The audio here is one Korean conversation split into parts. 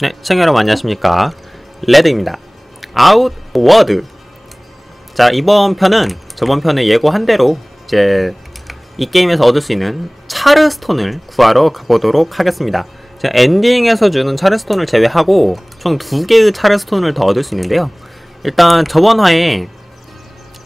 네, 시청자 여러분 안녕하십니까? 레드입니다. 아웃워드. 자 이번 편은 저번 편에 예고한 대로 이제 이 게임에서 얻을 수 있는 차르스톤을 구하러 가보도록 하겠습니다. 자, 엔딩에서 주는 차르스톤을 제외하고 총 두 개의 차르스톤을 더 얻을 수 있는데요. 일단 저번 화에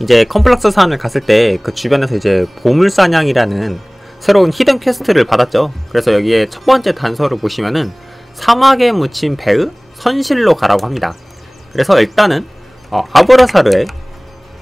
이제 Conflux 산을 갔을 때 그 주변에서 이제 보물사냥이라는 새로운 hidden quest를 받았죠. 그래서 여기에 첫 번째 단서를 보시면은 사막에 묻힌 배의 선실로 가라고 합니다. 그래서 일단은 어, 아브라사르의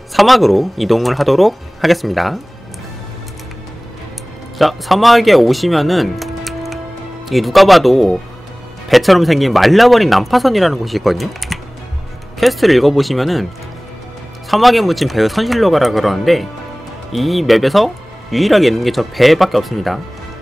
사막으로 이동을 하도록 하겠습니다. 자, 사막에 오시면은 이 누가 봐도 배처럼 생긴 말라버린 난파선이라는 곳이 있거든요. quest를 읽어보시면은 사막에 묻힌 배의 선실로 가라 그러는데 이 map에서 유일하게 있는 게 저 배밖에 없습니다.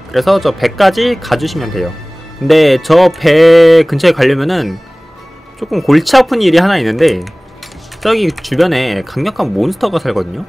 그래서 저 배까지 가주시면 돼요. 근데 저 배 근처에 가려면은 조금 골치 아픈 일이 하나 있는데 저기 주변에 강력한 몬스터가 살거든요?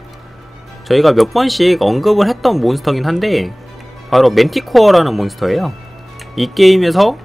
저희가 몇 번씩 언급을 했던 몬스터긴 한데 바로 멘티코어라는 몬스터예요. 이 게임에서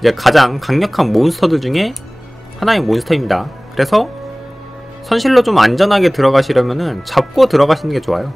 이제 가장 강력한 몬스터들 중에 하나의 몬스터입니다. 그래서 선실로 좀 안전하게 들어가시려면은 잡고 들어가시는 게 좋아요.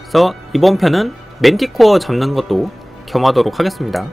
그래서 이번 편은 멘티코어 잡는 것도 겸하도록 하겠습니다.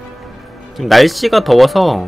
지금 날씨가 더워서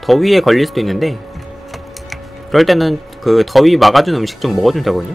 더위에 걸릴 수도 있는데 그럴 때는 그 더위 막아주는 음식 좀 먹어주면 되거든요.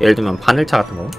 예를 들면 바늘차 같은 거.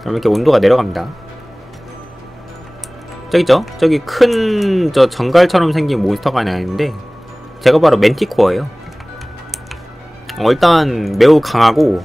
그럼 이렇게 온도가 내려갑니다. 저기 있죠? 저기 큰 저 정갈처럼 생긴 몬스터가 하나 있는데 제가 바로 멘티코어예요. 어, 일단 매우 강하고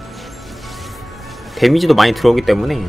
데미지도 많이 들어오기 때문에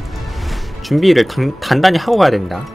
준비를 단, 단단히 하고 가야 됩니다.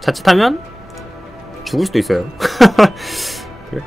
자칫하면 죽을 수도 있어요. 그래.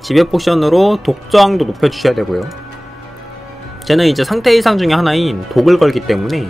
지배 포션으로 독저항도 높여주셔야 되고요. 쟤는 이제 상태 이상 중에 하나인 독을 걸기 때문에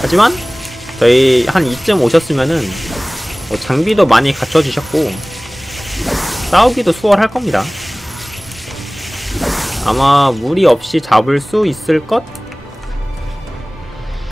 하지만 저희 한 이쯤 오셨으면은 뭐 장비도 많이 갖춰주셨고 싸우기도 수월할 겁니다. 아마 무리 없이 잡을 수 있을 것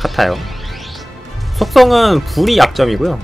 같아요. 속성은 불이 약점이고요.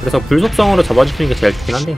그래서 불 속성으로 잡아주시는 게 제일 좋긴 한데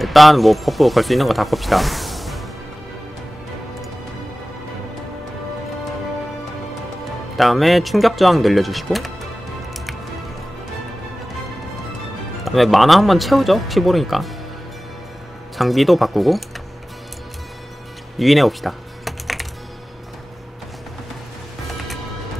일단 뭐 buff 걸 수 있는 거 다 겁시다. 그 다음에 충격 저항 늘려주시고 만화 한번 채우죠? 혹시 모르니까. 장비도 바꾸고. 유인해 봅시다.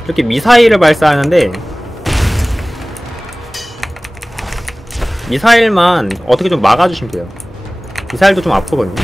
이렇게 미사일을 발사하는데 미사일만 어떻게 좀 막아주시면 돼요. 미사일도 좀 아프거든요.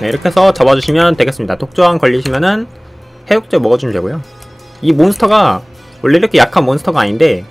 네, 이렇게 해서 잡아주시면 되겠습니다. 독조항 걸리시면은 해육제 먹어주면 되고요. 이 몬스터가 원래 이렇게 약한 몬스터가 아닌데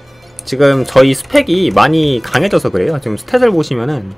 지금 저희 스펙이 많이 강해져서 그래요. 지금 스탯을 보시면은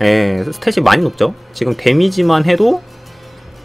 예, 스탯이 많이 높죠? 지금 데미지만 해도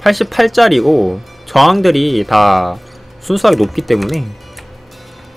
88짜리고 저항들이 다 순수하게 높기 때문에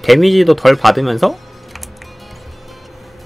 데미지도 덜 받으면서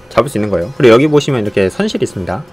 잡을 수 있는 거예요. 그리고 여기 보시면 이렇게 선실이 있습니다.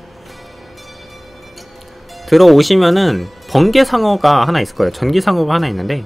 들어오시면은 번개상어가 하나 있을 거예요. 전기상어가 하나 있는데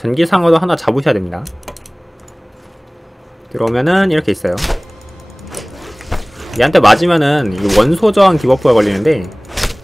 전기상어도 하나 잡으셔야 됩니다. 들어오면은 이렇게 있어요. 얘한테 맞으면은 원소 저항 debuff가 걸리는데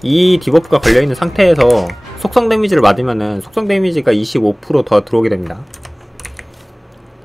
이 debuff가 걸려있는 상태에서 속성 데미지를 맞으면은 속성 데미지가 25%더 들어오게 됩니다.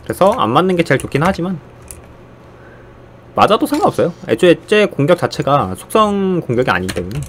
그래서 안 맞는 게 제일 좋긴 하지만 맞아도 상관없어요. 애초에 쟤 공격 자체가 속성 공격이 아니기 때문에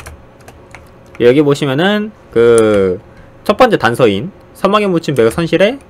여기 보시면은 그 첫 번째 단서인 사막에 묻힌 배의 선실에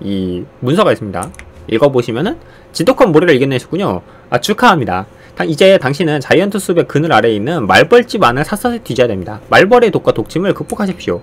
이 문서가 있습니다. 읽어보시면은 지독한 모래를 이겨내셨군요. 아 축하합니다. 이제 당신은 자이언트 숲의 그늘 아래에 있는 말벌집 안을 샅샅이 뒤져야 됩니다. 말벌의 독과 독침을 극복하십시오.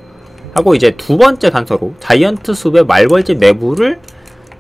하고 이제 두 번째 단서로 자이언트 숲의 말벌집 내부를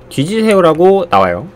뒤지세요라고 나와요.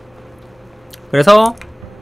그래서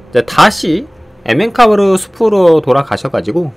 이제 다시 에멘카브르 숲으로 돌아가셔가지고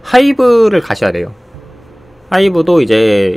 hive를 가셔야 돼요. hive도 이제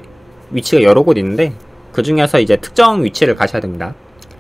위치가 여러 곳 있는데 그 중에서 이제 특정 위치를 가셔야 됩니다.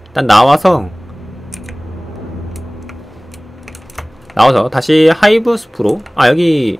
일단 나와서 나와서 다시 hive 숲으로 아 여기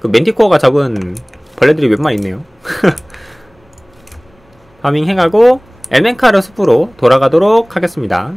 그 manticore가 잡은 벌레들이 몇 마리 있네요. farming 해가고 엘멘카르 숲으로 돌아가도록 하겠습니다.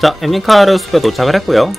자 엘멘카르 숲에 도착을 했고요.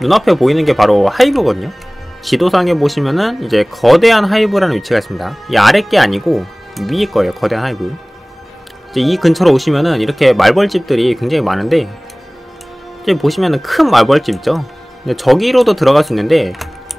눈앞에 보이는 게 바로 hive거든요 지도상에 보시면은 이제 거대한 hive라는 위치가 있습니다. 이 아래 게 아니고 위에 거예요 거대한 hive. 이제 이 근처로 오시면은 이렇게 말벌집들이 굉장히 많은데 이제 보시면은 큰 말벌집 있죠. 저기로도 들어갈 수 있는데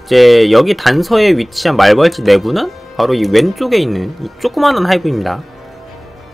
이제 여기 단서에 위치한 말벌집 내부는 바로 이 왼쪽에 있는 이 조그마한 hive입니다.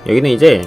여기는 이제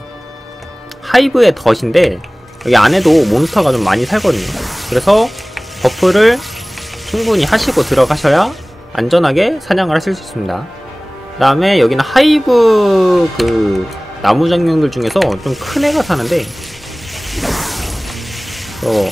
hive의 덫인데 여기 안에도 monster가 좀 많이 살거든요. 그래서 buff를 충분히 하시고 들어가셔야 안전하게 사냥을 하실 수 있습니다. 그 다음에 여기는 hive 그 나무 장룡들 중에서 좀 큰 애가 사는데 어,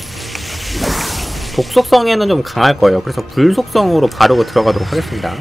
독속성에는 좀 강할 거예요. 그래서 불속성으로 바르고 들어가도록 하겠습니다.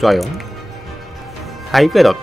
좋아요. 하이브의 넛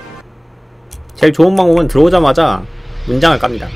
제일 좋은 방법은 들어오자마자 문장을 깝니다.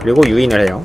그리고 유인을 해요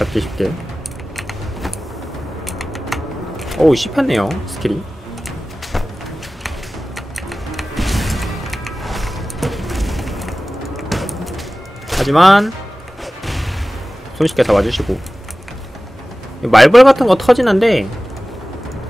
잡기 쉽게. 오우 씹혔네요 스킬이. 하지만 손쉽게 잡아주시고. 말벌 같은 거 터지는데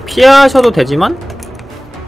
피하셔도 되지만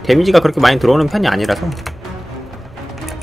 데미지가 그렇게 많이 들어오는 편이 아니라서.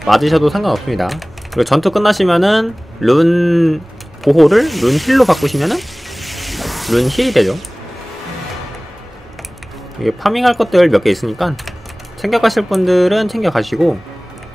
맞으셔도 상관없습니다. 그리고 전투 끝나시면은 룬 보호를 rune heal로 바꾸시면은 rune heal이 되죠 이게 farming할 것들 몇 개 있으니까 챙겨가실 분들은 챙겨가시고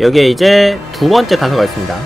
여기에 이제 두 번째 단서가 있습니다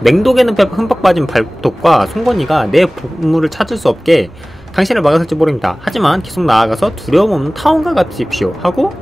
맹독에 흠뻑 빠진 발톱과 송곳니가 내 보물을 찾을 수 없게 당신을 막았을지 모릅니다. 하지만 계속 나아가서 두려움 없는 타원과 같으십시오. 하고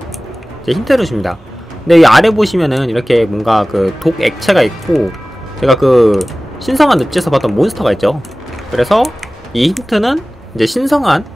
이제 힌트를 줍니다. 근데 이 아래 보시면은 이렇게 뭔가 그 독 액체가 있고 제가 그 신성한 늪지에서 봤던 몬스터가 있죠. 그래서 이 힌트는 이제 신성한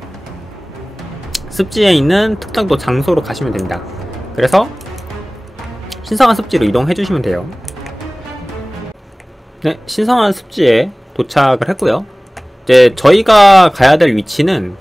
습지에 있는 특정 도 장소로 가시면 됩니다. 그래서 신성한 습지로 이동해 주시면 돼요. 네, 신성한 습지에 도착을 했고요. 이제 저희가 가야 될 위치는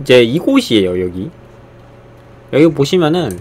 이제 이곳이에요, 여기. 여기 보시면은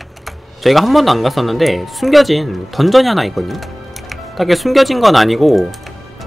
저희가 한 번도 안 갔었는데 숨겨진 던전이 하나 있거든요. 딱히 숨겨진 건 아니고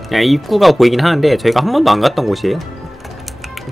그냥 입구가 보이긴 하는데 저희가 한 번도 안 갔던 곳이에요.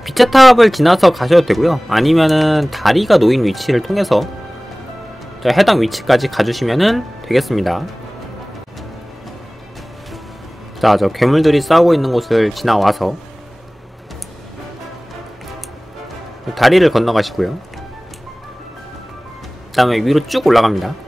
빛의 탑을 지나서 가셔도 되고요. 아니면은 다리가 놓인 위치를 통해서 해당 위치까지 가주시면 되겠습니다. 자, 저 괴물들이 싸우고 있는 곳을 지나와서 다리를 건너가시고요. 그 다음에 위로 쭉 올라갑니다.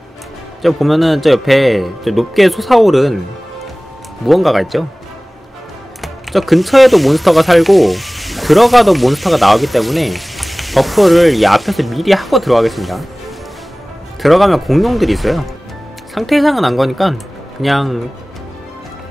저 보면은 저 옆에 저 높게 솟아오른 무언가가 있죠? 저 근처에도 monster가 살고 들어가도 monster가 나오기 때문에 buff를 이 앞에서 미리 하고 들어가겠습니다. 들어가면 공룡들이 있어요. 상태 이상은 안 거니까 그냥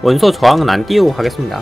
원소 저항은 안 띄우고 가겠습니다.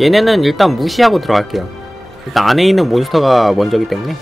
얘네는 일단 무시하고 들어갈게요. 일단 안에 있는 몬스터가 먼저기 때문에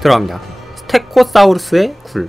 들어갑니다. 스테코사우루스의 굴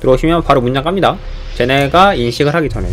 들어오시면 바로 문장 깝니다. 쟤네가 인식을 하기 전에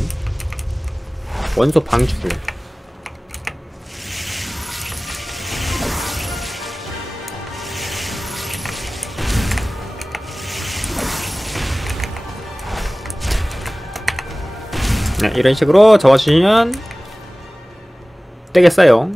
원소 방출 네, 이런 식으로 잡아주시면 되겠어요.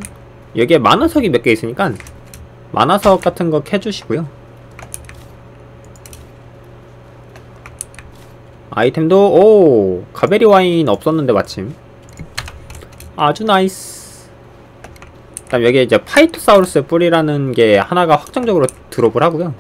여기에 마나석이 몇 개 있으니까 마나석 같은 거 캐주시고요. 아이템도 오 가베리 와인 없었는데 마침 아주 nice 그 다음 여기에 이제 파이토사우루스의 뿌리라는 게 하나가 확정적으로 드롭을 하고요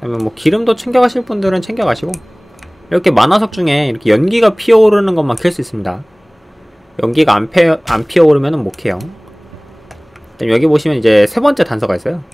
그다음에 뭐 기름도 챙겨가실 분들은 챙겨가시고 이렇게 만화석 중에 이렇게 연기가 피어오르는 것만 켤수 있습니다. 연기가 안, 피, 안 피어오르면 못 켜요. 여기 보시면 이제 세 번째 단서가 있어요.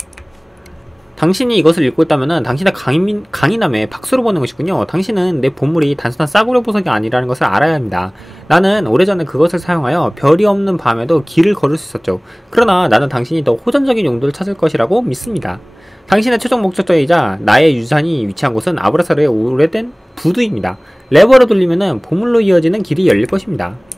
당신이 이것을 읽고 있다면은 당신의 강인, 강인함에 박수를 보는 것이군요. 당신은 내 보물이 단순한 싸구려 보석이 아니라는 것을 알아야 합니다. 나는 오래전에 그것을 사용하여 별이 없는 밤에도 길을 걸을 수 있었죠. 그러나 나는 당신이 더 호전적인 용도를 찾을 것이라고 믿습니다. 당신의 최종 목적지이자 나의 유산이 위치한 곳은 아브라사르의 오래된 부두입니다. 레버를 돌리면은 보물로 이어지는 길이 열릴 것입니다.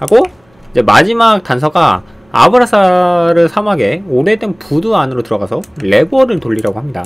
하고 이제 마지막 단서가 아브라사르 사막에 오래된 부두 안으로 들어가서 레버를 돌리라고 합니다.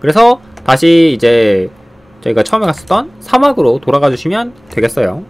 그래서 다시 이제 저희가 처음에 갔었던 사막으로 돌아가 주시면 되겠어요.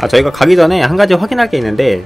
아 저희가 가기 전에 한 가지 확인할 게 있는데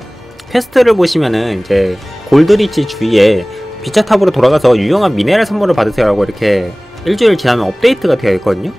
quest를 보시면은 이제 골드리치 주위에 빛의 탑으로 돌아가서 유용한 미네랄 선물을 받으세요 라고 이렇게 일주일 지나면 업데이트가 되어 있거든요.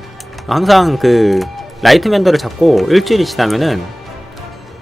항상 그 라이트맨더를 잡고 일주일이 지나면은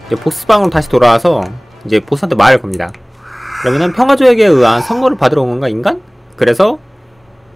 이제 보스방으로 다시 돌아와서 이제 보스한테 말을 겁니다. 그러면은 평화조약에 의한 선물을 받으러 온 건가 인간? 그래서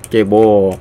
이게 뭐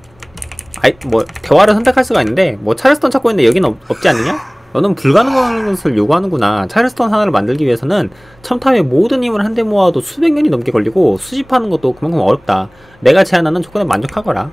아이 뭐 대화를 선택할 수가 있는데 뭐 차르스톤 찾고 있는데 여기는 없, 없지 않느냐? 너는 불가능한 것을 요구하는구나. 차르스톤 하나를 만들기 위해서는 첨탑의 모든 힘을 한데 모아도 수백 년이 넘게 걸리고 수집하는 것도 그만큼 어렵다. 내가 제안하는 조건에 만족하거라.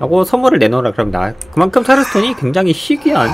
라고 선물을 내놓으라 그럽니다. 그만큼 차르스톤이 굉장히 희귀한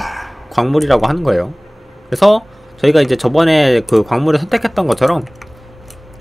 광물이라고 하는 거예요. 그래서 저희가 이제 저번에 그 광물을 선택했던 것처럼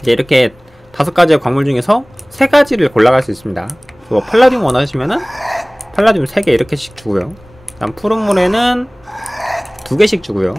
이제 이렇게 다섯 가지의 광물 중에서 세 가지를 골라갈 수 있습니다. 뭐 팔라듐 원하시면은 팔라듐 세개 이렇게씩 주고요. 다음 푸른 물에는 두 개씩 주고요.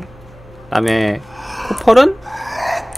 그다음에 코펄은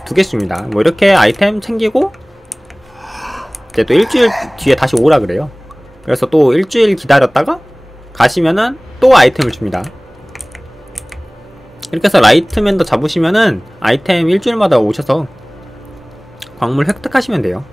두개 줍니다. 뭐 이렇게 아이템 챙기고 이제 또 일주일 뒤에 다시 오라 그래요. 그래서 또 일주일 기다렸다가 가시면은 또 아이템을 줍니다. 이렇게 해서 라이트맨도 잡으시면은 아이템 일주일마다 오셔서 광물 획득하시면 돼요.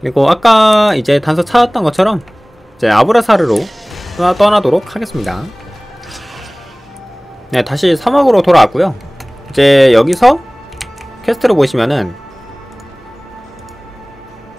그리고 아까 이제 단서 찾았던 것처럼 이제 아브라사르로 떠나 도록 하겠습니다. 네, 다시 사막으로 돌아왔고요. 이제 여기서 quest를 보시면은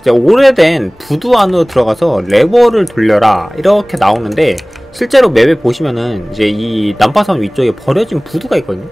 이제 오래된 부두 안으로 들어가서 레버를 돌려라 이렇게 나오는데 실제로 map에 보시면은 이제 이 난파선 위쪽에 버려진 부두가 있거든요.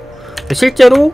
실제로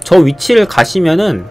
저 위치를 가시면은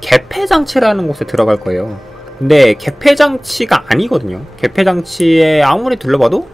개폐장치라는 곳에 들어갈 거예요. 근데 개폐장치가 아니거든요. 개폐장치에 아무리 둘러봐도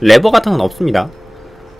레버 같은 건 없습니다.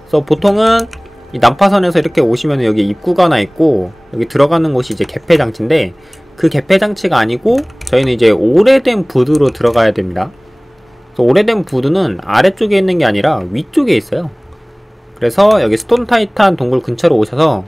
그래서 보통은 이 난파선에서 이렇게 오시면 여기 입구가 하나 있고 여기 들어가는 곳이 이제 개폐장치인데 그 개폐장치가 아니고 저희는 이제 오래된 부두로 들어가야 됩니다. 오래된 부두는 아래쪽에 있는 게 아니라 위쪽에 있어요. 그래서 여기 스톤 타이탄 동굴 근처로 오셔서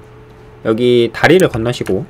여기 다리를 건너시고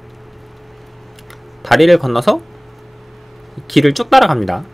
다리를 건너서 길을 쭉 따라갑니다.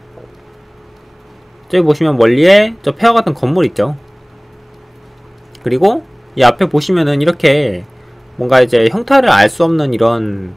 저기 보시면 멀리에 저 폐허 같은 건물 있죠. 그리고 이 앞에 보시면은 이렇게 뭔가 이제 형태를 알 수 없는 이런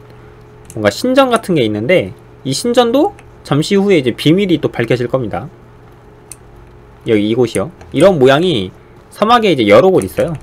뭔가 신전 같은 게 있는데 이 신전도 잠시 후에 이제 비밀이 또 밝혀질 겁니다. 여기 이곳이요. 이런 모양이 사막에 이제 여러 곳 있어요.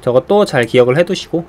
저것도 잘 기억을 해두시고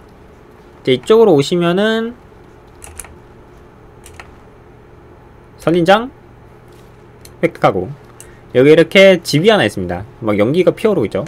이제 이쪽으로 오시면은 선인장 획득하고 여기 이렇게 집이 하나 있습니다. 막 연기가 피어오르고 있죠.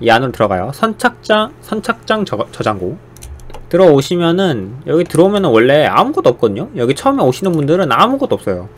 이 안으로 들어가요. 선착장 선착장 저, 저장고 들어오시면은 여기 들어오면은 원래 아무것도 없거든요. 여기 처음에 오시는 분들은 아무것도 없어요.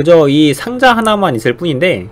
그저 이 상자 하나만 있을 뿐인데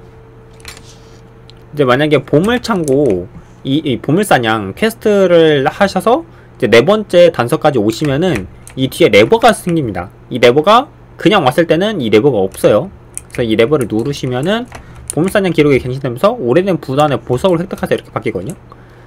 이제 만약에 보물 창고 이, 이 보물 사냥 quest를 하셔서 이제 네 번째 단서까지 오시면은 이 뒤에 레버가 생깁니다. 이 레버가 그냥 왔을 때는 이 레버가 없어요. 그래서 이 레버를 누르시면은 보물사냥 기록이 갱신되면서 오래된 부두 안의 보석을 획득하세요 이렇게 바뀌거든요.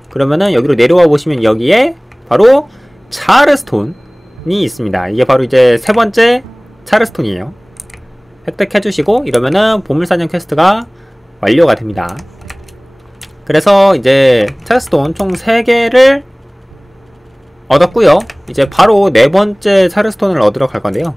그러면은 여기로 내려와 보시면 여기에 바로 차르스톤이 있습니다. 이게 바로 이제 세 번째 차르스톤이에요. 획득해 주시고 이러면은 보물사냥 퀘스트가 완료가 됩니다. 그래서 이제 차르스톤 총 3개를 얻었고요 이제 바로 네 번째 차르스톤을 얻으러 갈 건데요.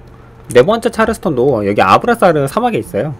네 번째 차르스톤도 여기 아브라사르 사막에 있어요.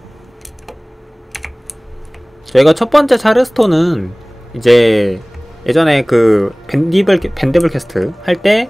저희가 첫 번째 차르스톤은 이제 예전에 그 밴디블 밴데블 캐스트 할 때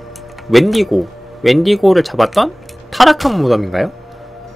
웬디고 웬디고를 잡았던 타락한 무덤인가요?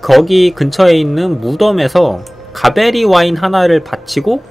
거기 근처에 있는 무덤에서 가베리 와인 하나를 바치고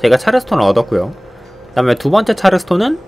제가 차르스톤을 얻었고요. 그 다음에 두 번째 차르스톤은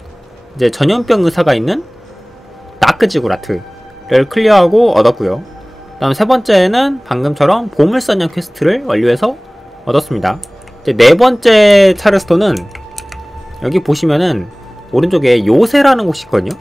이제 전염병 의사가 있는 나크지구라트를 클리어하고 얻었고요. 그 다음 세 번째는 방금처럼 보물사냥 quest를 완료해서 얻었습니다. 이제 네 번째 차르스톤은 여기 보시면은 오른쪽에 요새라는 곳이 있거든요.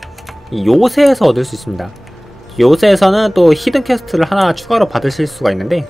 이 요새에서 얻을 수 있습니다. 요새에서는 또 hidden quest를 하나 추가로 받으실 수가 있는데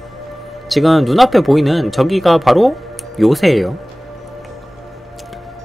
지금 눈앞에 보이는 저기가 바로 요새예요.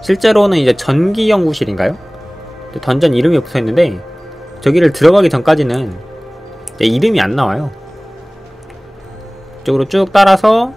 실제로는 이제 전기 연구실인가요? 던전 이름이 붙어있는데 저기를 들어가기 전까지는 이름이 안 나와요. 이쪽으로 쭉 따라서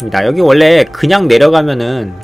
입니다. 여기 원래 그냥 내려가면은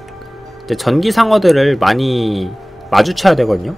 전기 상어들을 많이 마주쳐야 되거든요.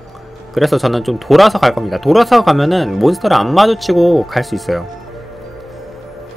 그래서 저는 좀 돌아서 갈 겁니다. 돌아서 가면은 몬스터를 안 마주치고 갈 수 있어요.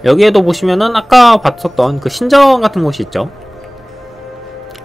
여기에도 보시면은 아까 봤었던 그 신전 같은 곳이 있죠.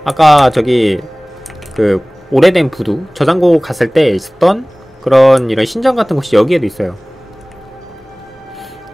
아까 저기 그 오래된 부두 저장고 갔을 때 있었던 그런 이런 신전 같은 곳이 여기에도 있어요.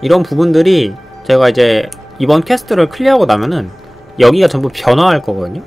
이런 부분들이 제가 이제 이번 quest를 클리어하고 나면은 여기가 전부 변화할 거거든요.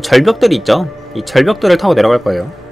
절벽들이 있죠. 이 절벽들을 타고 내려갈 거예요.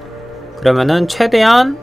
그러면은 최대한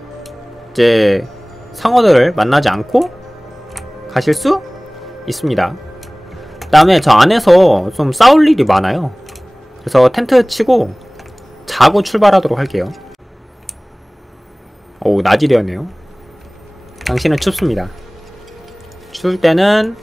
이제 상어들을 만나지 않고 가실 수 있습니다. 그 다음에 저 안에서 좀 싸울 일이 많아요. 그래서 텐트 치고 자고 출발하도록 할게요. 오, 낮이 되었네요. 당신은 춥습니다. 추울 때는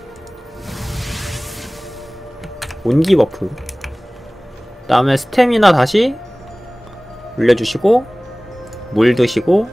온기 buff 그 다음에 스태미나 다시 올려주시고 물 드시고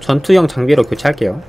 전투형 장비로 교체할게요.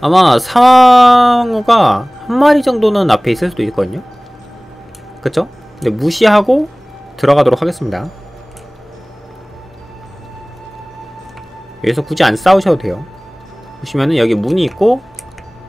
아마 상어가 한 마리 정도는 앞에 있을 수도 있거든요. 그쵸? 근데 무시하고 들어가도록 하겠습니다. 여기서 굳이 안 싸우셔도 돼요. 보시면은 여기 문이 있고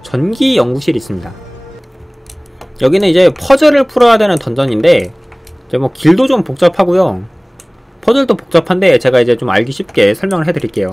전기 연구실이 있습니다. 여기는 이제 퍼즐을 풀어야 되는 던전인데 이제 뭐 길도 좀 복잡하고요. 퍼즐도 복잡한데 제가 이제 좀 알기 쉽게 설명을 해드릴게요.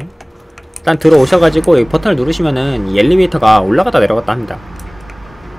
일단 들어오셔가지고 여기 버튼을 누르시면은 이 엘리베이터가 올라갔다 내려갔다 합니다.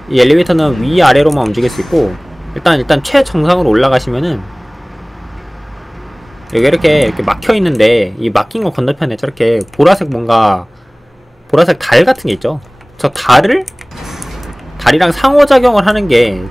이 엘리베이터는 위아래로만 움직일 수 있고 일단 일단 최정상으로 올라가시면은 여기 이렇게 이렇게 막혀 있는데 이 막힌 거 건너편에 저렇게 보라색 뭔가 보라색 달 같은 게 있죠? 저 달을 달이랑 상호작용을 하는 게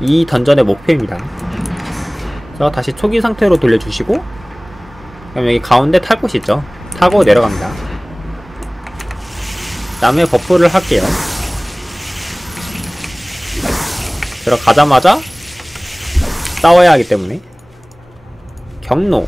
이 던전의 목표입니다. 그래서 다시 초기 상태로 돌려주시고 그럼 여기 가운데 탈 곳이 있죠. 타고 내려갑니다. 그 다음에 buff를 할게요. 들어가자마자 싸워야 하기 때문에. 경로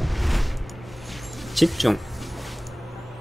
집중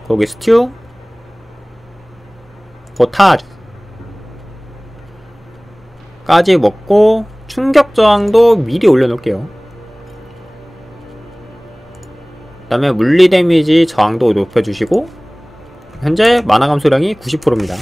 고기 스튜 포타주 까지 먹고 충격 저항도 미리 올려놓을게요. 그 다음에 물리 데미지 저항도 높여주시고 현재 만화 감소량이 90%입니다.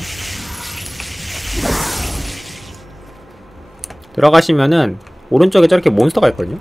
들어가시면은 오른쪽에 저렇게 몬스터가 있거든요.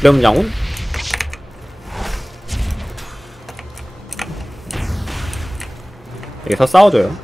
그럼 양온 여기서 싸워줘요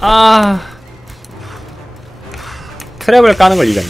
아. 트랩을 까는 걸 이겼네.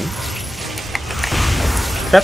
트랩.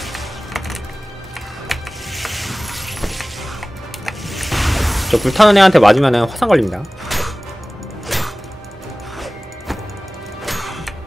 저 불타는 애한테 맞으면 화상 걸립니다.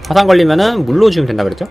화상 걸리면은 물로 지우면 된다 그랬죠?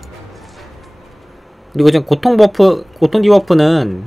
그리고 지금 고통 buff, 고통 debuff는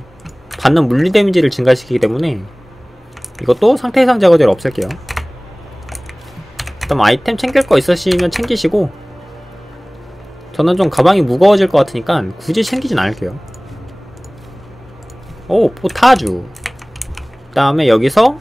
받는 물리 damage를 증가시키기 때문에 이것도 상태 이상 제거제를 없앨게요 그럼 아이템 챙길 거 있으시면 챙기시고 저는 좀 가방이 무거워질 것 같으니까 굳이 챙기진 않을게요 오 포타주 그 다음에 여기서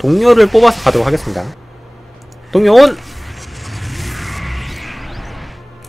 동료를 뽑아서 가도록 하겠습니다 동료 on!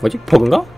뭐지? 버그인가?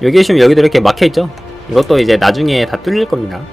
여기 계시면 여기도 이렇게 막혀있죠? 이것도 이제 나중에 다 뚫릴 겁니다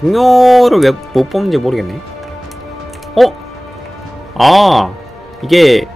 동료를 왜 못 뽑는지 모르겠네. 어? 아 이게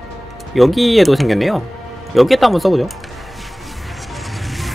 여기에도 생겼네요. 여기에다 한번 써보죠.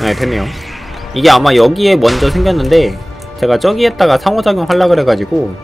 네 됐네요. 이게 아마 여기에 먼저 생겼는데 제가 저기에다가 상호작용 하려 그래가지고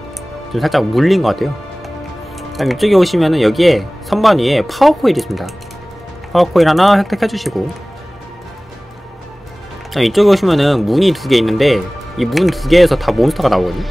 좀 살짝 물린 것 같아요. 그다음 이쪽에 오시면은 여기에 선반 위에 파워코일 있습니다. 파워코일 하나 획득해주시고. 이쪽에 오시면은 문이 두 개 있는데 이 문 두 개에서 다 몬스터가 나오거든요.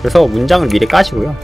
그래서 문장을 미리 까시고요.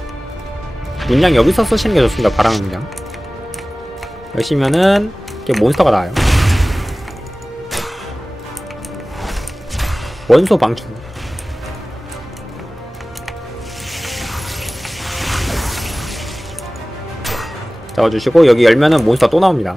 문장 여기서 쓰시는 게 좋습니다. 바람 문장. 여시면은 이렇게 몬스터가 나와요. 원소 방출. 잡아주시고 여기 열면은 몬스터 또 나옵니다.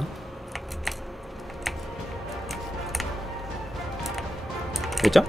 됐죠?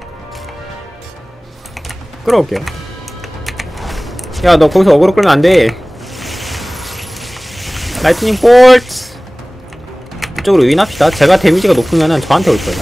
끌어올게요. 야, 너 거기서 어그로 끌면 안 돼. lightning bolt! 이쪽으로 유인합시다. 제가 데미지가 높으면은 저한테 올 거예요.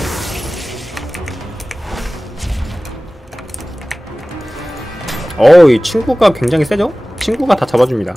어우, 이 친구가 굉장히 세죠? 친구가 다 잡아줍니다.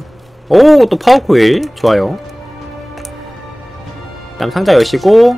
오, 또 파워코일. 좋아요. 다음 상자 여시고,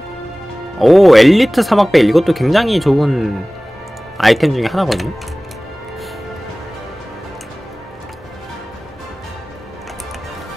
오, 엘리트 사막벨. 이것도 굉장히 좋은 아이템 중에 하나거든요.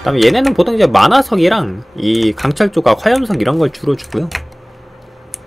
다음에 얘네는 보통 이제 만화석이랑 이 강철 조각, 화염석 이런 걸 주로 주고요.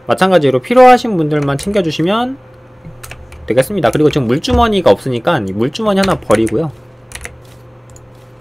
마찬가지로 필요하신 분들만 챙겨주시면 되겠습니다. 그리고 지금 물주머니가 없으니까 이 물주머니 하나 버리고요.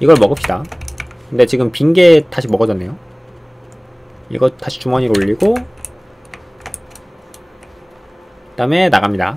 이걸 먹읍시다. 근데 지금 빈 게 다시 먹어졌네요. 이거 다시 주머니로 올리고 그 다음에 나갑니다.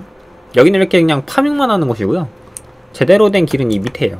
여기는 이렇게 그냥 파밍만 하는 곳이고요. 제대로 된 길은 이 밑에에요.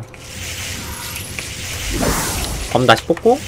검 다시 뽑고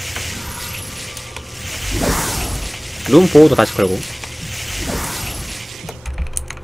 룸 보호도 다시 걸고 그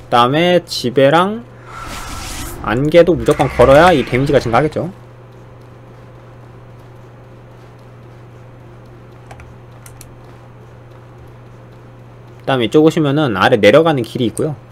다음에 지배랑 안개도 무조건 걸어야 이 데미지가 증가하겠죠 그 다음에 이쪽 오시면은 아래 내려가는 길이 있고요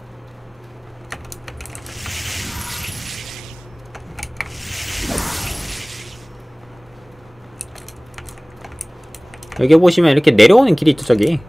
여기 보시면 이렇게 내려오는 길이 있죠 저기.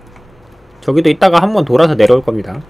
저기도 이따가 한번 돌아서 내려올 겁니다.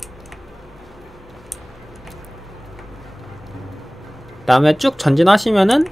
그 다음에 쭉 전진하시면은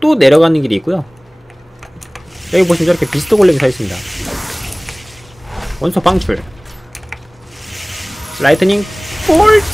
또 내려가는 길이 있고요. 여기 보시면 저렇게 beast golem이 서 있습니다. 원소 방출. lightning bolt!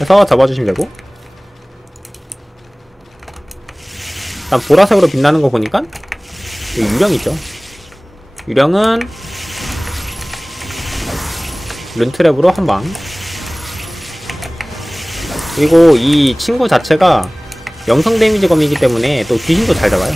해서 잡아주시면 되고. 일단 보라색으로 빛나는 거 보니까 유령 있죠 유령은 룬트랩으로 한방. 그리고 이 친구 자체가 영성 데미지 검이기 때문에 또 귀신도 잘 잡아요.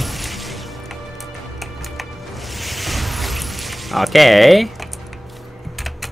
오케이.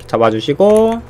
잡아주시고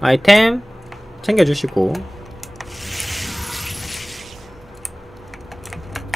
아이템 챙겨주시고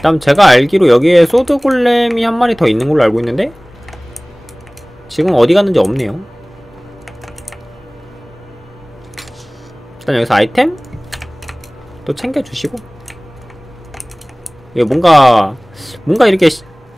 다음 제가 알기로 여기에 소드 골렘이 한 마리 더 있는 걸로 알고 있는데 지금 어디 갔는지 없네요. 일단 여기서 아이템 또 챙겨주시고. 이게 뭔가 뭔가 이렇게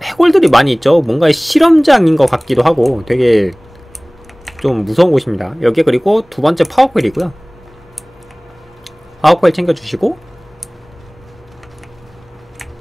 해골들이 많이 있죠? 뭔가 실험장인 것 같기도 하고 되게 좀 무서운 곳입니다. 여기 그리고 두 번째 파워코일이고요. 파워코일 챙겨주시고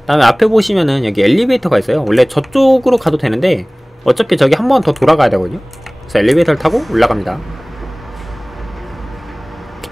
다음에 앞에 보시면은 여기 엘리베이터가 있어요. 원래 저쪽으로 가도 되는데 어차피 저기 한 번 더 돌아가야 되거든요. 그래서 엘리베이터를 타고 올라갑니다.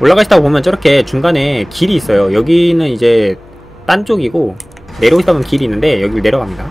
올라가시다 보면 저렇게 중간에 길이 있어요. 여기는 이제 딴 쪽이고 내려오시다 보면 길이 있는데 여기를 내려갑니다.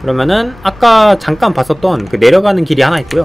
그러면은 아까 잠깐 봤었던 그 내려가는 길이 하나 있고요.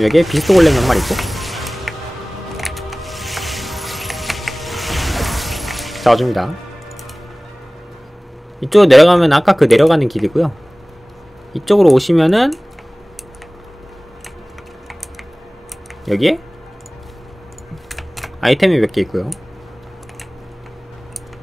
여기에 비스트 골렘 한 마리 있고. 잡아줍니다 이쪽으로 내려가면 아까 그 내려가는 길이고요. 이쪽으로 오시면은 여기에 아이템이 몇 개 있고요.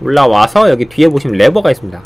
올라와서 여기 뒤에 보시면 레버가 있습니다.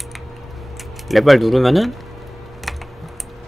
레버를 누르면은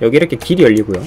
여기 이렇게 길이 열리고요.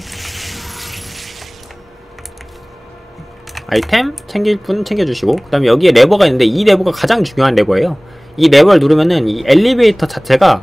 아이템 챙길 분 챙겨주시고 그 다음에 여기에 레버가 있는데 이 레버가 가장 중요한 레버예요 이 레버를 누르면은 이 엘리베이터 자체가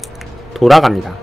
돌아갑니다.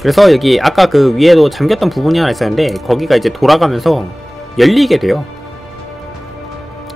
그래서 여기 아까 그 위에도 잠겼던 부분이 하나 있었는데 거기가 이제 돌아가면서 열리게 돼요.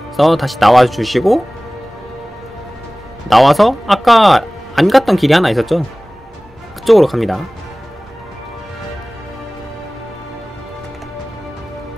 그래서 다시 나와 주시고 나와서 아까 안 갔던 길이 하나 있었죠? 그쪽으로 갑니다.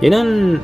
얘는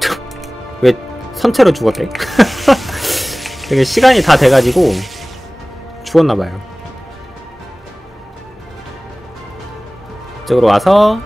왜 선체로 죽었대? 되게 시간이 다 돼가지고 죽었나봐요. 이쪽으로 와서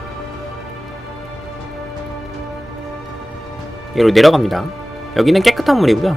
여기로 내려갑니다. 여기는 깨끗한 물이고요.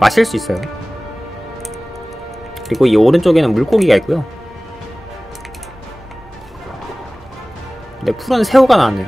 마실 수 있어요. 그리고 이 오른쪽에는 물고기가 있고요. 근데 푸른 새우가 나왔네요.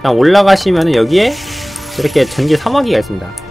그냥 올라가시면은 여기에 이렇게 전기 사마귀가 있습니다.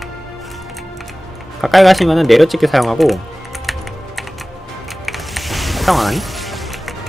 가까이 가시면은 내려찍기 사용하고 사용 안하니?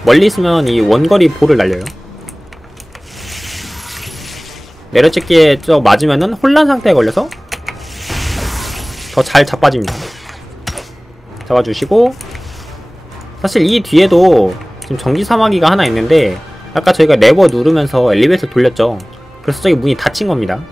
멀리 있으면 이 원거리 볼을 날려요. 내려찍기에 저 맞으면은 혼란 상태에 걸려서 더 잘 자빠집니다. 잡아주시고 사실 이 뒤에도 지금 전기 사마귀가 하나 있는데 아까 저희가 레버 누르면서 엘리베이터 돌렸죠. 그래서 저기 문이 닫힌 겁니다.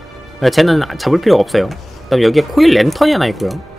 쟤는 잡을 필요가 없어요. 그 다음 여기에 coil lantern이 하나 있고요.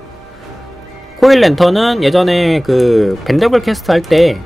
coil lantern은 예전에 그 Vendavel quest 할 때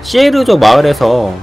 시에르조 마을에서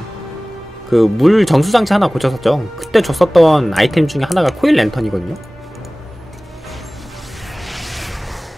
그 물 정수장치 하나 고쳤었죠. 그때 줬었던 아이템 중에 하나가 코일 랜턴이거든요.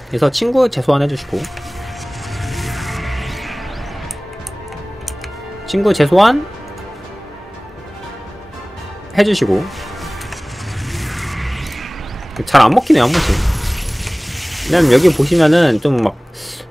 그래서 친구 재소환 해주시고 친구 재소환 해주시고 잘 안 먹히네요 한 번씩 왜냐면 여기 보시면은 좀 막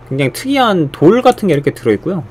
굉장히 특이한 돌 같은 게 이렇게 들어있고요.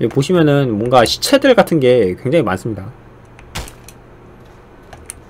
여기 보시면은 뭔가 시체들 같은 게 굉장히 많습니다.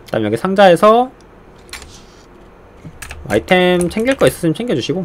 그 다음 여기 상자에서 아이템 챙길 거 있으면 챙겨주시고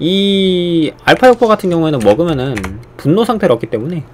이 알파 요퍼 같은 경우에는 먹으면은 분노 상태로 없기 때문에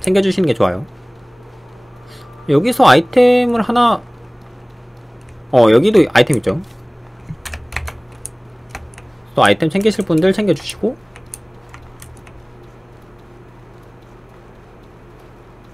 챙겨주시는 게 좋아요. 여기서 아이템을 하나 어 여기도 아이템 있죠 또 아이템 챙기실 분들 챙겨주시고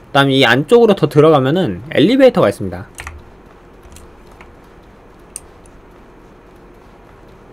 그 다음 이 안쪽으로 더 들어가면은 엘리베이터가 있습니다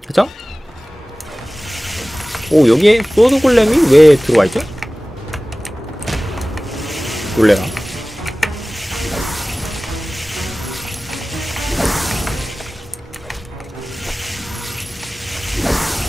그죠? 오 여기에 소드 골렘이 왜 들어와 있죠? 놀래라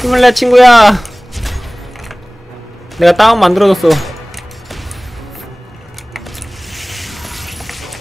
힘을 내 친구야. 내가 다운 만들어줬어.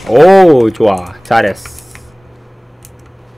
오 좋아. 잘했어.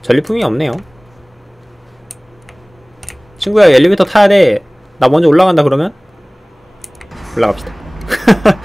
전리품이 없네요. 친구야 엘리베이터 타야돼. 나 먼저 올라간다 그러면? 올라갑시다.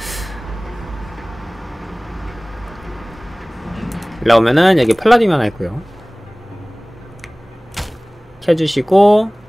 올라오면은 여기 팔라딘이 하나 있고요. 켜주시고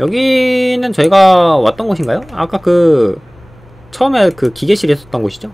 여기는 저희가 왔던 곳인가요? 아까 그 처음에 그 기계실에 있었던 곳이죠?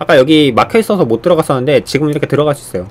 아까 여기 막혀있어서 못 들어갔었는데 지금 이렇게 들어갈 수 있어요.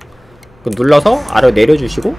그 눌러서 아래로 내려주시고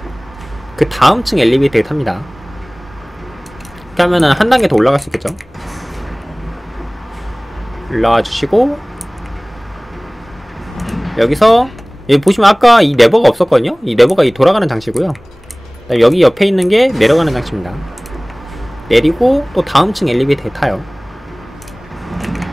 그 다음 층 엘리베이터에 탑니다. 이렇게 하면은 한 단계 더 올라갈 수 있겠죠? 올라와 주시고 여기서 여기 보시면 아까 이 레버가 없었거든요? 이 레버가 이 돌아가는 장치고요. 여기 옆에 있는 게 내려가는 장치입니다 내리고 또 다음 층 엘리베이터에 타요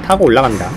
타고 올라갑니다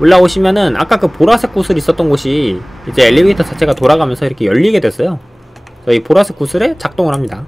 올라오시면은 아까 그 보라색 구슬 있었던 곳이 이제 엘리베이터 자체가 돌아가면서 이렇게 열리게 됐어요 저희 보라색 구슬에 작동을 합니다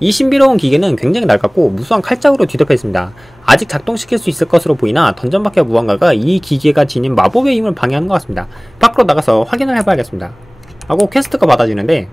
이 신비로운 기계는 굉장히 낡았고 무수한 칼자루로 뒤덮여 있습니다. 아직 작동시킬 수 있을 것으로 보이나 던전 밖의 무언가가 이 기계가 지닌 마법의 힘을 방해하는 것 같습니다. 밖으로 나가서 확인을 해봐야겠습니다. 하고 quest가 받아지는데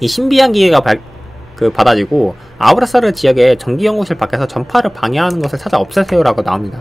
이 신비한 기계가 발, 그 받아지고 아브라사르 지역의 전기 연구실 밖에서 전파를 방해하는 것을 찾아 없애세요 라고 나옵니다.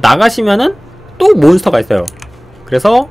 나가시면은 또 몬스터가 있어요. 그래서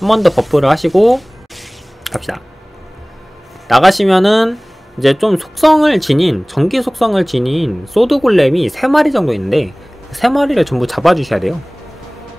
한 번 더 buff를 하시고 갑시다. 나가시면은 이제 좀 속성을 지닌 전기 속성을 지닌 sword golem이 3마리 정도 있는데 3마리를 전부 잡아주셔야 돼요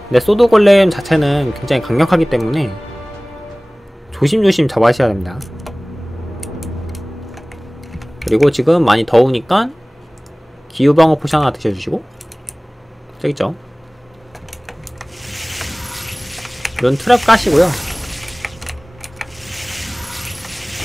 근데 sword golem 자체는 굉장히 강력하기 때문에 조심조심 잡아주셔야 됩니다 그리고 지금 많이 더우니까 기후방어 potion 하나 드셔주시고. 있죠 이런 트랩 까시고요.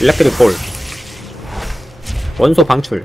일렉트릭 볼. 원소 방출.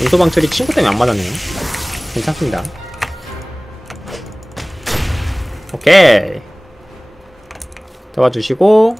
원소 방출이 친구 때문에 안 맞았네요. 괜찮습니다. 오케이. 잡아주시고.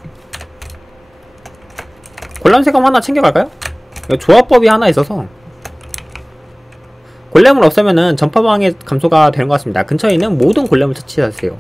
골렘세검 하나 챙겨갈까요? 조합법이 하나 있어서 골렘을 없애면은 전파방해 감소가 되는 것 같습니다. 근처에 있는 모든 골렘을 처치하세요.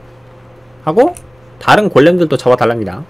하고 다른 골렘들도 잡아달랍니다.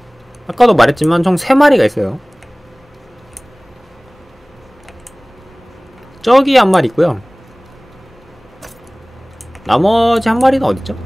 아까도 말했지만 총 3마리가 있어요. 저기 한 마리 있고요. 나머지 한 마리는 어딨죠?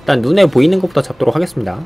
일단 눈에 보이는 것부터 잡도록 하겠습니다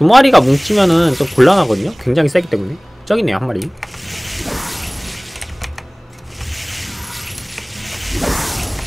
두 마리가 뭉치면은 좀 곤란하거든요 굉장히 세기 때문에 있네요 한 마리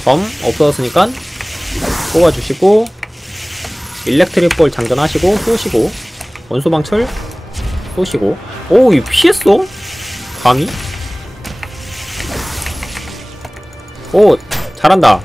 검 없어졌으니까 뽑아주시고 일렉트릭 볼 장전하시고 쏘시고 원소 방출 쏘시고 오, 이 피했어? 감히? 오, 잘한다.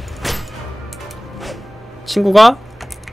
친구가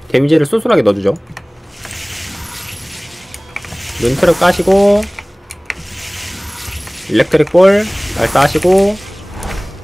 데미지를 쏠쏠하게 넣어주죠. 눈트럭 까시고 electric ball 발사하시고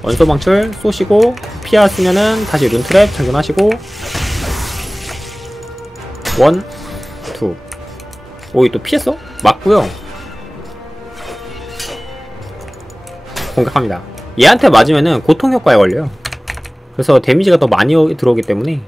원소 방출 쏘시고 피하시면은 다시 rune trap 장전하시고 one, two. 오이 또 피했어? 맞고요. 공격합니다. 얘한테 맞으면은 고통 효과에 걸려요. 그래서 damage가 더 많이 들어오기 때문에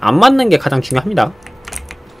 안 맞는 게 가장 중요합니다.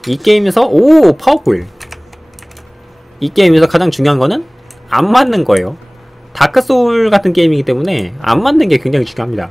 이 게임에서 오 파워풀. 이 게임에서 가장 중요한 거는 안 맞는 거예요. Dark Soul 같은 게임이기 때문에 안 맞는 게 굉장히 중요합니다.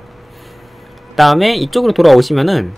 다음에 이쪽으로 돌아오시면은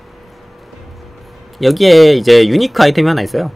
여기에 이제 unique 아이템이 하나 있어요.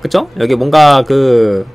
그쵸? 여기 뭔가 그,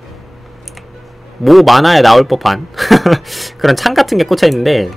모 만화에 나올 법한 그런 창 같은 게 꽂혀 있는데,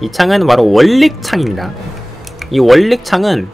이 창은 바로 원릭 창입니다. 이 원릭 창은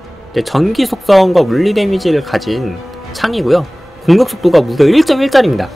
전기 속성과 물리 damage를 가진 창이고요. 공격 속도가 무려 1.1짜리입니다.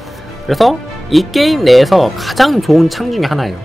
그래서 이 게임 내에서 가장 좋은 창 중에 하나예요.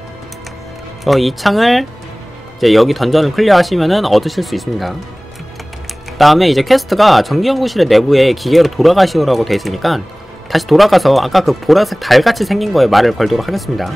어, 이 창을 이제 여기 dungeon을 clear 하시면은 얻으실 수 있습니다. 다음에 이제 quest가 전기연구실의 내부에 기계로 돌아가시오라고 되어 있으니까 다시 돌아가서 아까 그 보라색 달같이 생긴 거에 말을 걸도록 하겠습니다.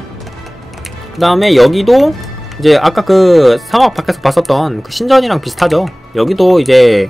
그 다음에 여기도 이제 아까 그 사막 밖에서 봤었던 그 신전이랑 비슷하죠. 여기도 이제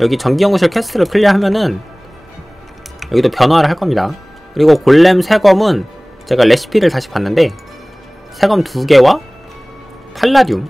여기 전기연구실 quest를 clear하면은 여기도 변화를 할 겁니다. 그리고 골렘 세검은 제가 레시피를 다시 봤는데 세검 두개와 팔라듐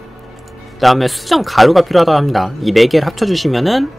그 다음에 수정 가루가 필요하다고 합니다. 이 네 개를 합쳐주시면은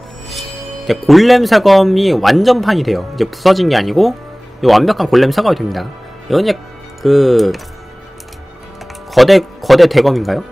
골렘 세검이 완전판이 돼요. 이제 부서진 게 아니고 완벽한 골렘 세검이 됩니다. 이건 이제 그 거대 거대 대검인가요?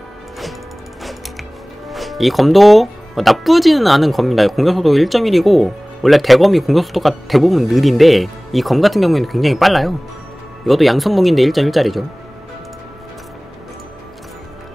이 검도 뭐 나쁘지는 않은 검입니다. 공격속도 1.1이고 원래 대검이 공격 속도가 대부분 느린데 이 검 같은 경우에는 굉장히 빨라요. 이것도 양손목인데 1.1짜리죠.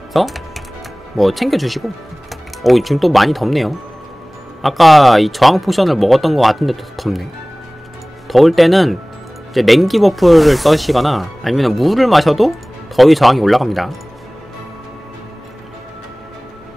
그래서 뭐 챙겨주시고 오 지금 또 많이 덥네요 아까 이 저항 potion을 먹었던 것 같은데 더 덥네 더울 때는 이제 냉기 buff를 쓰시거나 아니면 물을 마셔도 더위 저항이 올라갑니다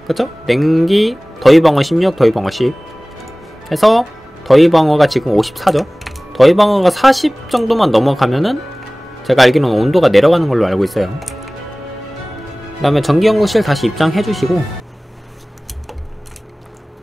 그쵸? 냉기 더위 방어 16 더위 방어 10 해서 더위 방어가 지금 54죠 더위 방어가 40 정도만 넘어가면은 제가 알기로는 온도가 내려가는 걸로 알고 있어요 그 다음에 전기연구실 다시 입장해 주시고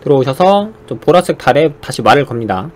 들어오셔서 좀 보라색 달에 다시 말을 겁니다.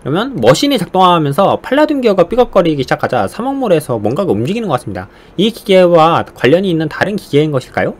그러면 머신이 작동하면서 팔라딘 기어가 삐걱거리기 시작하자 사막물에서 뭔가가 움직이는 것 같습니다. 이 기계와 관련이 있는 다른 기계인 것일까요?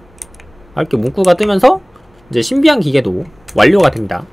이렇게 문구가 뜨면서 이제 신비한 기계도 완료가 됩니다.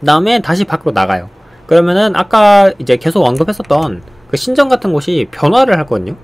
그 다음에 다시 밖으로 나가요. 그러면은 아까 이제 계속 언급했었던 그 신전 같은 곳이 변화를 하거든요.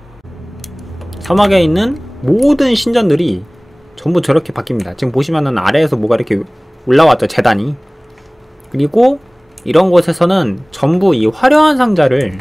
사막에 있는 모든 신전들이 전부 저렇게 바뀝니다. 지금 보시면은 아래에서 뭐가 이렇게 올라왔죠, 재단이. 그리고 이런 곳에서는 전부 이 화려한 상자를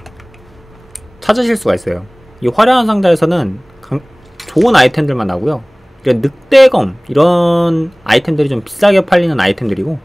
찾으실 수가 있어요. 이 화려한 상자에서는 강, 좋은 아이템들만 나오고요. 이런 늑대검 이런 아이템들이 좀 비싸게 팔리는 아이템들이고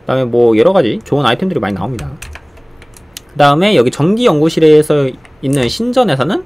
그 다음에 뭐 여러가지 좋은 아이템들이 많이 나옵니다. 그 다음에 여기 전기연구실에서 있는 신전에서는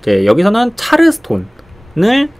이제 여기서는 차르스톤을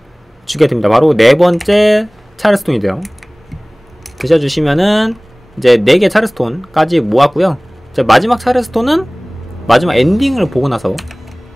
주게 됩니다. 바로 네 번째 차르스톤이 돼요. 드셔주시면은 이제 4개 차르스톤까지 모았고요. 이제 마지막 차르스톤은 마지막 엔딩을 보고 나서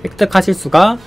획득하실 수가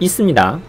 있습니다.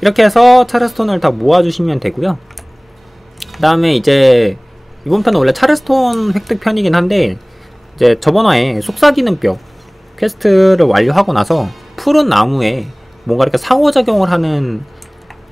이렇게 해서 차르스톤을 다 모아주시면 되고요. 그 다음에 이제 이번 편은 원래 차르스톤 획득 편이긴 한데 이제 저번 화에 속삭이는 뼈 quest를 완료하고 나서 푸른 나무에 뭔가 이렇게 상호작용을 하는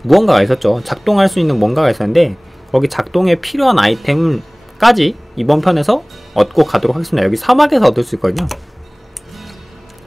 무언가가 있었죠. 작동할 수 있는 뭔가가 있었는데 거기 작동에 필요한 아이템까지 이번 편에서 얻고 가도록 하겠습니다. 여기 사막에서 얻을 수 있거든요.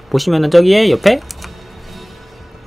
보시면은 저기에 옆에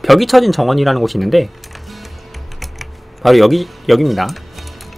벽이 쳐진 정원이라는 곳이 있는데 바로 여기 여기입니다.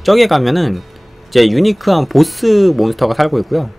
저기에 가면은 이제 유니크한 보스 몬스터가 살고 있고요.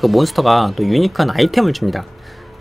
그 몬스터가 또 유니크한 아이템을 줍니다.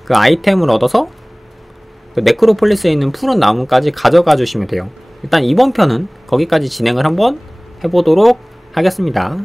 그 아이템을 얻어서 그 네크로폴리스에 있는 푸른 나무까지 가져가 주시면 돼요. 일단 이번 편은 거기까지 진행을 한번 해보도록 하겠습니다.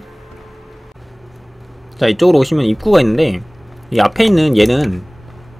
자 이쪽으로 오시면 입구가 있는데 이 앞에 있는 얘는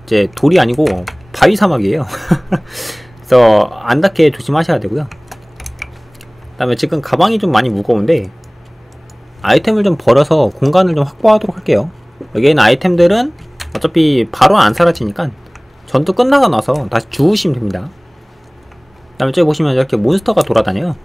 이제 돌이 아니고 바위 사막이에요. 그래서 안 닿게 조심하셔야 되고요. 그 다음에 지금 가방이 좀 많이 무거운데 아이템을 좀 버려서 공간을 좀 확보하도록 할게요. 여기에 있는 아이템들은 어차피 바로 안 사라지니까 전투 끝나고 나서 다시 주우시면 됩니다. 그 다음에 저기 보시면 이렇게 몬스터가 돌아다녀요.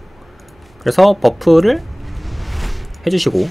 그래서 buff를 해주시고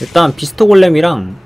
일단 비스트 골렘이랑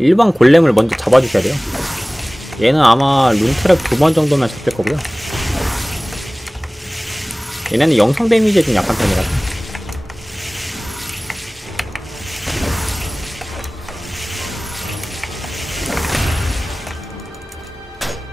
일반 골렘을 먼저 잡아주셔야 돼요. 얘는 아마 룬트랩 두번 정도면 잡힐 거고요. 얘네는 영성 데미지에 좀 약한 편이라서.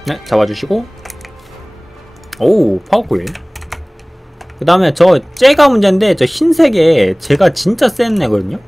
네, 잡아주시고. 오우, 파워코일. 그 다음에 저 쟤가 문제인데, 저 흰색에 쟤가 진짜 센 애거든요?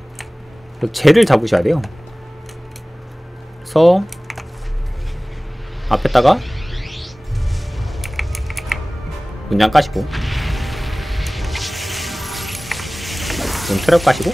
쟤를 잡으셔야 돼요. 그래서, 앞에다가, 문장 까시고, 문 트랩 까시고,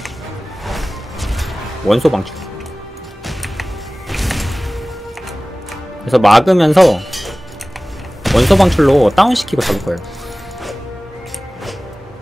원소 방출. 그래서 막으면서 원소 방출로 다운시키고 잡을 거예요.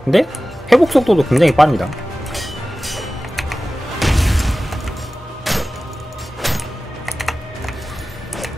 근데 회복 속도도 굉장히 빠릅니다.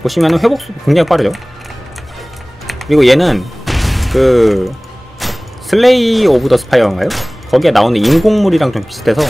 보시면은 회복 속도 굉장히 빠르죠. 그리고 얘는 그 Slay of the Spire인가요? 거기에 나오는 인공물이랑 좀 비슷해서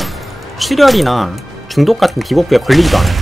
출혈이나 중독 같은 debuff에 걸리지도 않아요.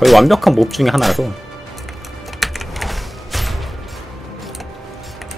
거의 완벽한 몹 중에 하나라서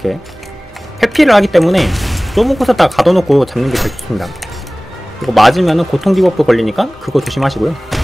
이렇게 회피를 하기 때문에 좁은 곳에다 가둬놓고 잡는 게 제일 좋습니다. 그리고 맞으면은 고통 debuff 걸리니까 그거 조심하시고요.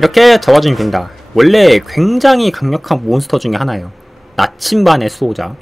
이렇게 잡아주면 됩니다. 원래 굉장히 강력한 몬스터 중에 하나예요. 나침반의 수호자.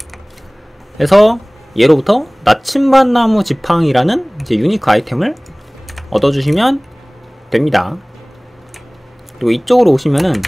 그래서 예로부터 나침반 나무 지팡이라는 이제 unique 아이템을 얻어주시면 됩니다. 그리고 이쪽으로 오시면은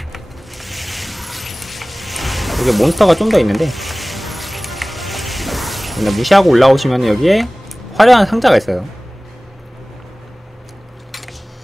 여기 몬스터가 좀 더 있는데 무시하고 올라오시면 여기에 화려한 상자가 있어요.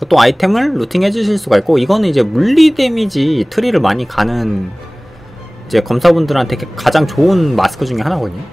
또 아이템을 looting 해 주실 수가 있고 이거는 이제 물리 데미지 트리를 많이 가는 이제 검사분들한테 가장 좋은 마스크 중에 하나거든요.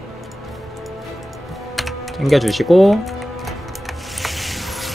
챙겨주시고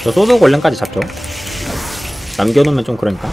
저 소드 골렘까지 잡죠. 남겨놓으면 좀 그러니까.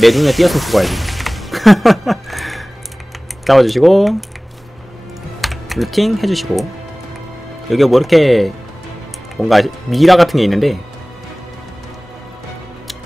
내 눈에 띄어서 죽어야지. 잡아주시고 루팅 해주시고 여기 뭐 이렇게 뭔가 미라 같은 게 있는데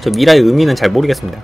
저 미라의 의미는 잘 모르겠습니다.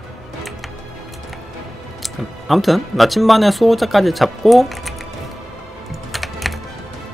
아무튼 나침반의 수호자까지 잡고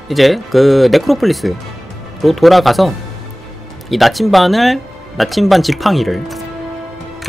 이제 그 네크로폴리스로 돌아가서 이 나침반을 나침반 지팡이를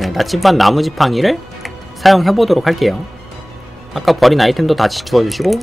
네, 나침반 나무 지팡이를 사용해 보도록 할게요. 아까 버린 아이템도 다시 주워주시고 네,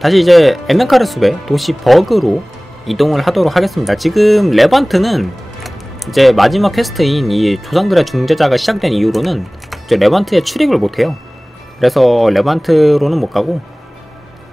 다시 이제 에멘카르 숲의 도시 버그로 이동을 하도록 하겠습니다. 지금 레반트는 이제 마지막 quest인 이 조상들의 중재자가 시작된 이후로는 이제 레반트에 출입을 못해요. 그래서 레반트로는 못 가고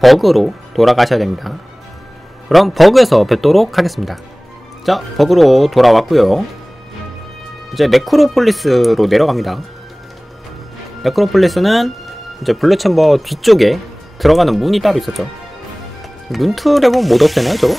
버그로 돌아가셔야 됩니다. 그럼 버그에서 뵙도록 하겠습니다. 자, 버그로 돌아왔고요. 이제 네크로폴리스로 내려갑니다. 네크로폴리스는 이제 Blue Chamber 뒤쪽에 들어가는 문이 따로 있었죠. 문트랩은 못 없애나요, 저거?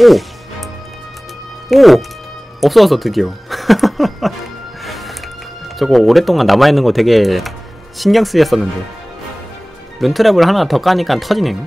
오! 오! 없어졌어, 드디어. 저거 오랫동안 남아있는 거 되게 신경 쓰였었는데. 룬트랩을 하나 더 까니까 터지네요.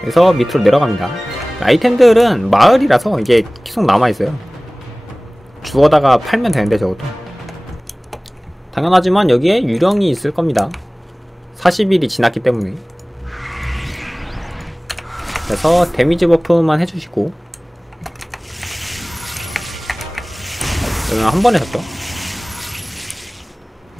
그래서 밑으로 내려갑니다. 아이템들은 마을이라서 이게 계속 남아있어요. 주워다가 팔면 되는데 저것도. 당연하지만 여기에 유령이 있을 겁니다. 40일이 지났기 때문에. 그래서 데미지 buff만 해주시고 여기는 한 번에 샀죠.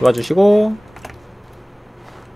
도와주시고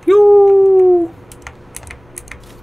요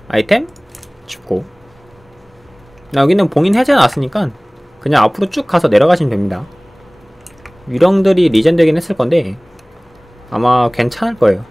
아이템 줍고 나 여기는 봉인 해제 났으니까 그냥 앞으로 쭉 가서 내려가시면 됩니다. 유령들이 리젠되긴 했을 건데 아마 괜찮을 거예요.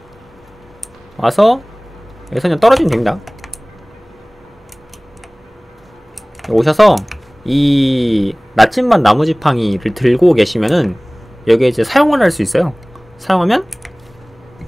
와서 여기서 그냥 떨어지면 됩니다. 오셔서 이 나침반 나무지팡이를 들고 계시면은 여기에 이제 사용을 할 수 있어요. 사용하면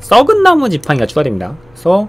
썩은 나무 지팡이가 추가됩니다. 그래서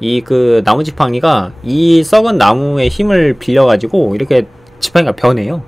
이 그 나무 지팡이가 이 썩은 나무의 힘을 빌려가지고 이렇게 지팡이가 변해요.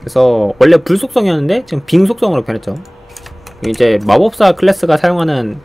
그래서 원래 불속성이었는데 지금 빙속성으로 변했죠. 이제 마법사 클래스가 사용하는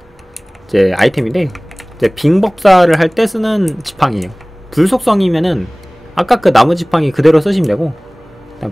이제 아이템인데 이제 빙법사를 할 때 쓰는 지팡이에요. 불속성이면은 아까 그 나무 지팡이 그대로 쓰시면 되고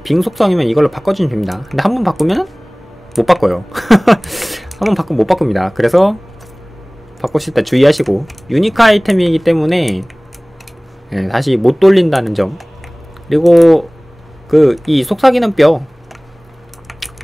빙속성이면 이걸로 바꿔주면 됩니다. 근데 한 번 바꾸면 못 바꿔요. 한 번 바꾸면 못 바꿉니다. 그래서 바꾸실 때 주의하시고 유니크 아이템이기 때문에 예, 다시 못 돌린다는 점. 그리고 그 이 속삭이는 뼈.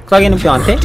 속삭이는 뼈한테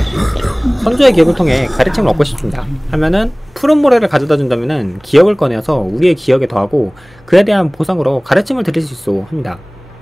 선조의 기억을 통해 가르침을 얻고 싶습니다. 하면은 푸른 모래를 가져다 준다면은 기억을 꺼내서 우리의 기억에 더하고 그에 대한 보상으로 가르침을 드릴 수 있소 합니다.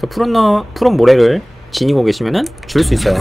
푸른, 너, 푸른 모래를 지니고 계시면은 줄 수 있어요.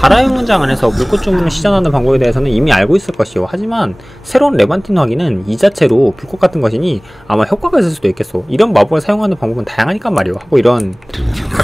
바라의 문장 안에서 불꽃 주문을 시전하는 방법에 대해서는 이미 알고 있을 것이요. 하지만 새로운 레반틴 확인은 이 자체로 불꽃 같은 것이니 아마 효과가 있을 수도 있겠소. 이런 마법을 사용하는 방법은 다양하니까 말이요. 하고 이런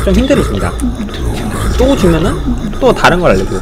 힌트를 줍니다. 또 주면은 또 다른 걸 알려줘요.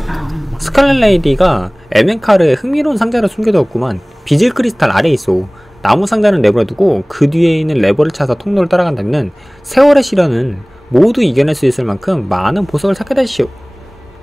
스칼렛 레이디가 에멘카르에 흥미로운 상자를 숨겨두었구만. Vigil Crystal 아래에 있어. 나무 상자는 내버려두고 그 뒤에 있는 레버를 차서 통로를 따라간다면 세월의 시련은 모두 이겨낼 수 있을 만큼 많은 보석을 찾게 되시오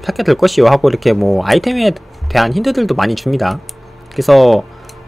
찾게 될 것이요 하고 이렇게 뭐 아이템에 대한 힌트들도 많이 줍니다. 그래서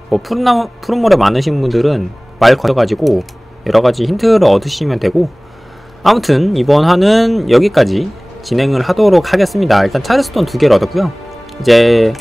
뭐 푸른 나무 푸른 모래 많으신 분들은 말 걸어가지고 여러가지 힌트를 얻으시면 되고 아무튼 이번 화는 여기까지 진행을 하도록 하겠습니다. 일단 차르스톤 두 개를 얻었고요. 이제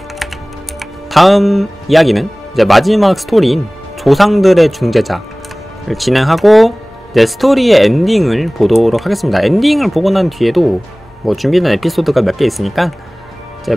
다음 이야기는 이제 마지막 스토리인 조상들의 중재자를 진행하고 이제 스토리의 엔딩을 보도록 하겠습니다. 엔딩을 보고 난 뒤에도 뭐 준비된 에피소드가 몇 개 있으니까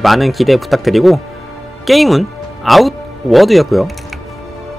많은 기대 부탁드리고 게임은 아웃워드였고요.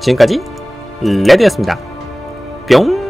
지금까지 레드였습니다. 뿅!